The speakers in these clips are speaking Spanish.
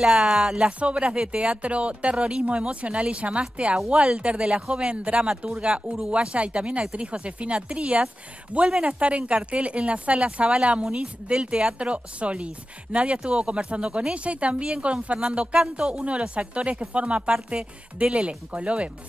las obras de teatro Terrorismo Emocional y llamaste a Walter de la joven dramaturga uruguaya y también actriz Josefina Trías, vuelven a estar en cartel en la sala Zabala Muniz del Teatro Solís. Nadia estuvo conversando con ella y también con Fernando Canto, uno de los actores que forma parte del elenco. Lo vemos.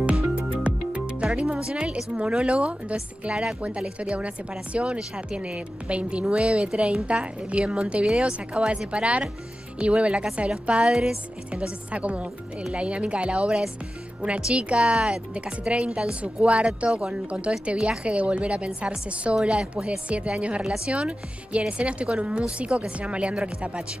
Terrorismo emocional es un monólogo, entonces Clara cuenta la historia de una separación, ella tiene 29, 30, vive en Montevideo, se acaba de separar y vuelve a la casa de los padres, este, entonces está como, eh, la dinámica de la obra es una chica de casi 30 en su cuarto con, con, todo este viaje de volver a pensarse sola después de 7 años de relación y en escena estoy con un músico que se llama Leandro Quistapache.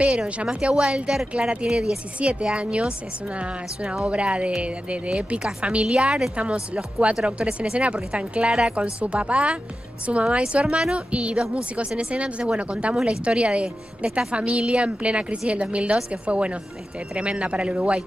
Pero llamaste a Walter, Clara tiene 17 años, es una, es una obra de, épica familiar, estamos los cuatro actores en escena porque están Clara con su papá, su mamá y su hermano y dos músicos en escena, entonces bueno, contamos la historia de, esta familia en plena crisis del 2002 que fue bueno, este, tremenda para el Uruguay.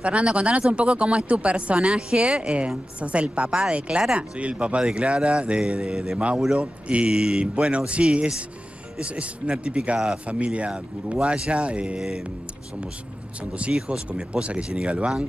Fernando, contanos un poco cómo es tu personaje. Eh, ¿Sos el papá de Clara? Soy el papá de Clara, de, de Mauro. Y bueno, sí, es, es, una típica familia uruguaya. Eh, somos, son dos hijos con mi esposa, que es Jenny Galván,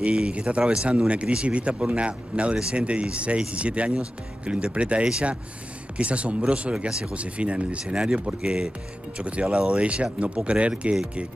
y que está atravesando una crisis vista por una, adolescente de 16, 17 años que lo interpreta ella que es asombroso lo que hace Josefina en el escenario, porque yo que estoy al lado de ella, no puedo creer que,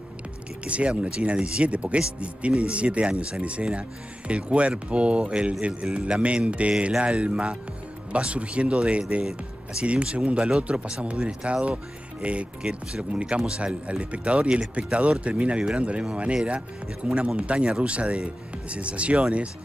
sea una china de 17, porque es, tiene 17 años en escena. El cuerpo, la mente, el alma, va surgiendo de, así de un segundo al otro, pasamos de un estado eh, que se lo comunicamos al, espectador y el espectador termina vibrando de la misma manera. Es como una montaña rusa de, sensaciones.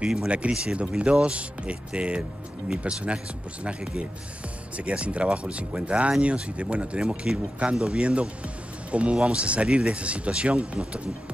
Vivimos la crisis del 2002. Este, mi personaje es un personaje que se queda sin trabajo a los 50 años y bueno, tenemos que ir buscando, viendo cómo vamos a salir de esa situación.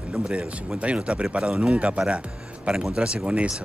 el hombre de los 50 años no está preparado nunca para, para encontrarse con eso.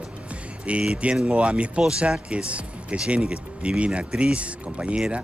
Y tengo a mi esposa, que es, que Jenny, que es divina actriz, compañera,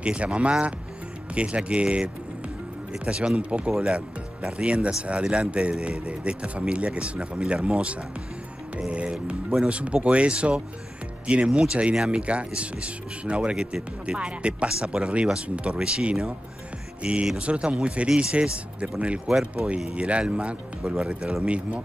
que es la mamá, que es la que está llevando un poco las riendas adelante de, esta familia, que es una familia hermosa. Eh, bueno, es un poco eso, tiene mucha dinámica, es, una obra que te, pasa por arriba, es un torbellino. Y nosotros estamos muy felices de poner el cuerpo y, el alma, vuelvo a reiterar lo mismo,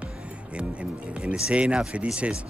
en escena, felices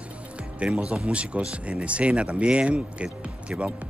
tenemos dos músicos en escena también, que,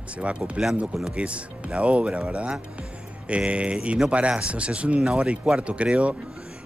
se va acoplando con lo que es la obra, ¿verdad? Eh, y no parás, o sea, es una hora y cuarto, creo,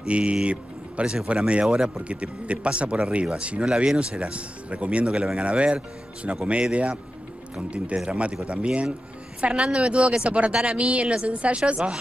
y parece que fuera media hora porque te, te, pasa por arriba. Si no la vieron, se las recomiendo que la vengan a ver. Es una comedia con tintes dramáticos también. Fernando me tuvo que soportar a mí en los ensayos. Ah.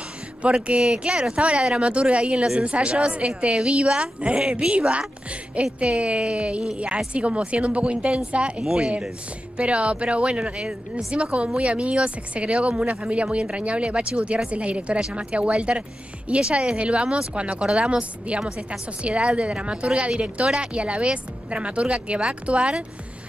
Porque, claro, estaba la dramaturga ahí en los ensayos, este, viva, eh, viva, este, y así como siendo un poco intensa. muy este, intensa. Pero, pero bueno, eh, nos hicimos como muy amigos, se, creó como una familia muy entrañable. Bachi Gutiérrez es la directora, llamaste a Walter, y ella desde el vamos, cuando acordamos, digamos, esta sociedad de dramaturga, directora y a la vez dramaturga que va a actuar,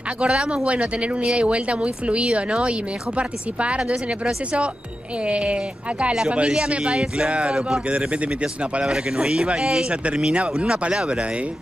acordamos, bueno, tener un ida y vuelta muy fluido, ¿no? Y me dejó participar. Entonces, en el proceso, eh, acá la familia me padeció. Claro, porque de repente metías una palabra que no iba y esa terminaba. Una palabra, ¿eh?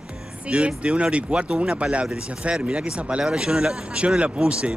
De, una hora y cuarto, una palabra. Decía, Fer, mirá que esa palabra yo no la, yo no la puse.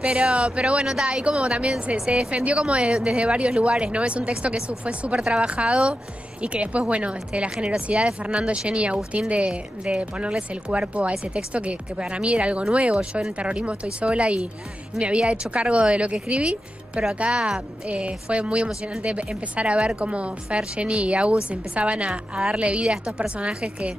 Pero, pero bueno, está ahí como también se, defendió como desde varios lugares, ¿no? Es un texto que fue súper trabajado y que después, bueno, este, la generosidad de Fernando, Jenny y Agustín de, ponerles el cuerpo a ese texto que, para mí era algo nuevo. Yo en terrorismo estoy sola y me había hecho cargo de lo que escribí, pero acá eh, fue muy emocionante empezar a ver cómo Fer, Jenny y Agus empezaban a darle vida a estos personajes que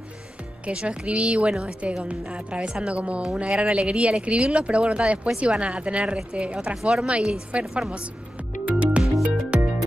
que yo escribí, bueno, este, atravesando como una gran alegría al escribirlos, pero bueno, después iban a tener este, otra forma y fue, fue.